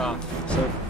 Tá. So.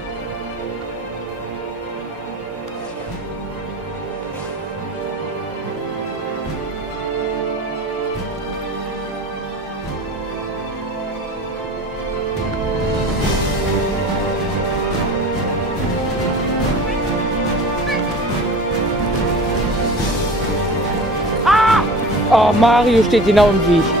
Oh, Mario steht genau im Weg.